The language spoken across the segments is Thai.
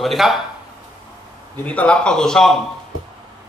สวัสดีครับยินดีต้อนรับเข้าสู่ช่อง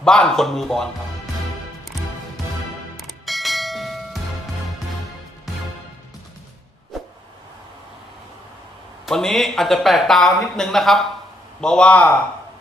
บ้านคนมือบอลครับ วันนี้อาจจะแปลกตานิดนึงนะครับ เพราะว่า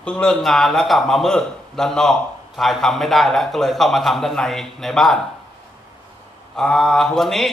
เพิ่งเลิกงานแล้วกลับมามืดด้านนอกถ่ายทำไม่ได้แล้ว ก็เลยเข้ามาทำด้านในในบ้าน วันนี้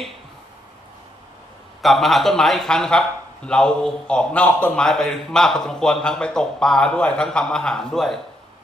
กลับมาหาต้นไม้อีกครั้งนะครับ เราออกนอกต้นไม้ไปมากพอสมควรทั้งไปตกปลาด้วยทั้งทำอาหารด้วย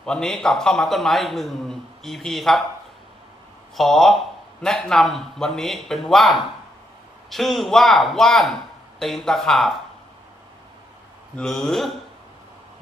วันนี้กลับเข้ามาต้นไม้อีกหนึ่ง EP ครับ ขอแนะนำวันนี้เป็นว่าน ชื่อว่าว่านตีนตะขาบ หรือ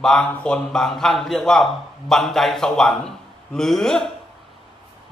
บางคนบางท่านเรียกว่าบันไดสวรรค์ หรือ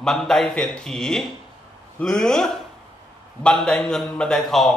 บันไดเศรษฐี หรือบันไดเงินบันไดทอง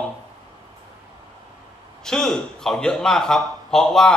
ชื่อเขาเยอะมากครับ เพราะว่า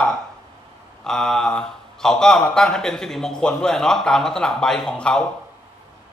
อ่าเขาก็มาตั้งให้เป็นสิริมงคลด้วยเนาะตามลักษณะใบของเขา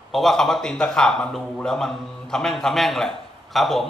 เพราะว่าคำว่าตีนตะขาบมันดูแล้วมันทำแม่งทำแม่งแหละครับผม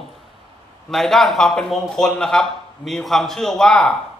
ในด้านความเป็นมงคลนะครับ มีความเชื่อว่า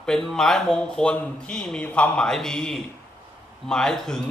เป็นไม้มงคลที่มีความหมายดี หมายถึง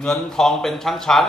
เงินทองเป็นชั้น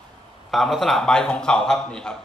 ๆตามลักษณะใบของเขาครับนี่ครับ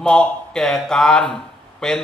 เหมาะแก่การเป็น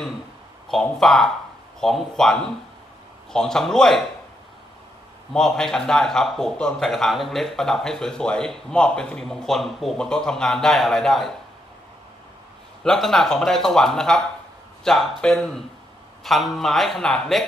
ของฝากของขวัญของชำร่วย มอบให้กันได้ครับปลูกต้นใส่กระถางเล็กๆประดับให้สวยๆมอบเป็นสิริมงคลปลูกบนโต๊ะทำงานได้อะไรได้ ลักษณะของบันไดสวรรค์นะครับ จะเป็นพันไม้ขนาดเล็ก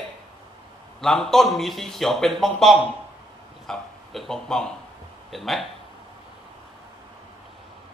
ลำต้นมีสีเขียวเป็นป้องๆนะครับ เป็นป้องๆเห็นไหม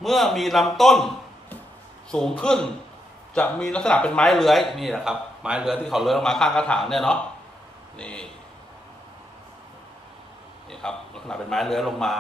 เมื่อมีลำต้น สูงขึ้น จะมีลักษณะเป็นไม้เลื้อยนี่แหละครับ ไม้เลื้อยที่เขาเลื้อยมาข้างกระถางเนี่ยเนาะนี่นี่ครับลักษณะเป็นไม้เลื้อยลงมา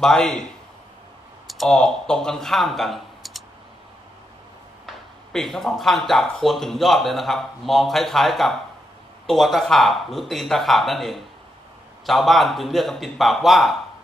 ใบออกตรงกันข้ามกัน ปีกทั้งสองข้างจากโคนถึงยอดเลยนะครับ มองคล้ายๆกับตัวตะขาบหรือตีนตะขาบนั่นเอง ชาวบ้านจึงเรียกกันติดปากว่า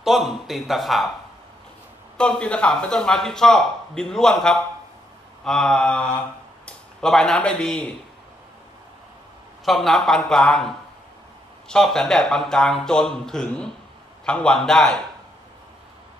ต้นตีนตะขาบ ต้นตีนตะขาบเป็นต้นไม้ที่ชอบดินร่วนครับระบายน้ำได้ดี ชอบน้ำปานกลาง ชอบแสงแดดปานกลางจนถึงทั้งวันได้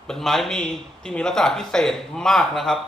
เป็นไม้มีที่มีลักษณะพิเศษมากนะครับ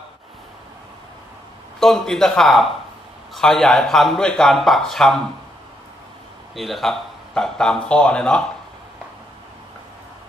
ต้นตีนตะขาบ ขยายพันธุ์ด้วยการปักชำนี่แหละครับ ตัดตามข้อเลยเนาะ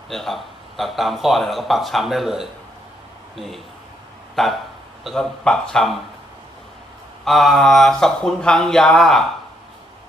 เนี่ยครับ ตัดตามข้อเนี่ยเราก็ปักชำได้เลย นี่ ตัดแล้วก็ปักชำอ่าสรรพคุณทางยา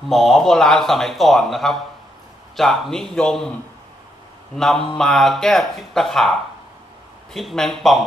หมอโบราณสมัยก่อนนะครับ จะนิยมนำมาแก้พิษตะขาบพิษแมงป่อง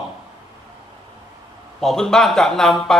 หมอพื้นบ้านจะนำไป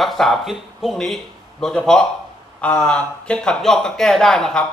รักษาพิษพวกนี้ โดยเฉพาะเคล็ดขัดยอกก็แก้ได้นะครับ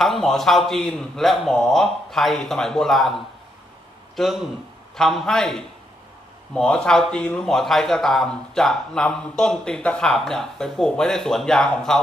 ทั้งหมอชาวจีนและหมอไทยสมัยโบราณ จึงทำให้หมอชาวจีนหรือหมอไทยก็ตาม จะนำต้นตีนตะขาบเนี่ย ไปปลูกไว้ในสวนยางของเขา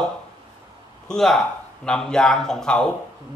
เพื่อนำยางของเขา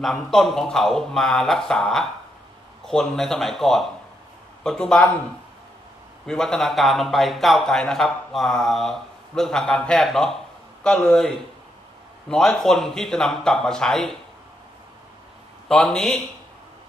นำต้นของเขามารักษาคนในสมัยก่อน ปัจจุบันวิวัฒนาการมันไปก้าวไกลนะครับเรื่องทางการแพทย์เนาะก็เลยน้อยคนที่จะนำกลับมาใช้ ตอนนี้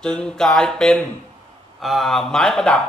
จึงกลายเป็นไม้ประดับ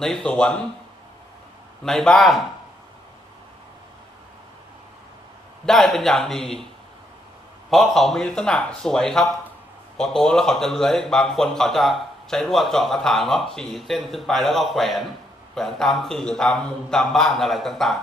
ในสวนในบ้าน ได้เป็นอย่างดี เพราะเขามีลักษณะสวยครับ พอโตแล้วเขาจะเลื้อยบางคนเขาจะใช้ลวดเจาะกระถางเนาะสี่เส้นขึ้นไปแล้วก็แขวน แขวนตามคือตามมุมตามบ้านอะไรต่าง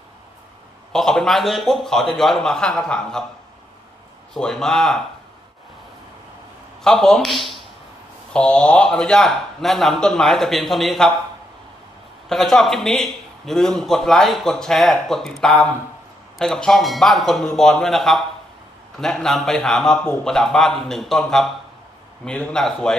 ๆ พอเขาเป็นไม้เลื้อยปุ๊บเขาจะย้อยลงมาข้างกระถางครับ สวยมาก ครับผม ขออนุญาตแนะนำต้นไม้แต่เพียงเท่านี้ครับ ถ้าใครชอบคลิปนี้ อย่าลืมกดไลค์กดแชร์ กดติดตาม ให้กับช่องบ้านคนมือบอลด้วยนะครับ แนะนำไปหามาปลูกประดับบ้านอีกหนึ่งต้นครับ มีลักษณะสวย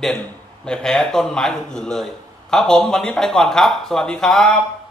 เด่น ไม่แพ้ต้นไม้อื่นๆเลย ครับผมวันนี้ไปก่อนครับ สวัสดีครับ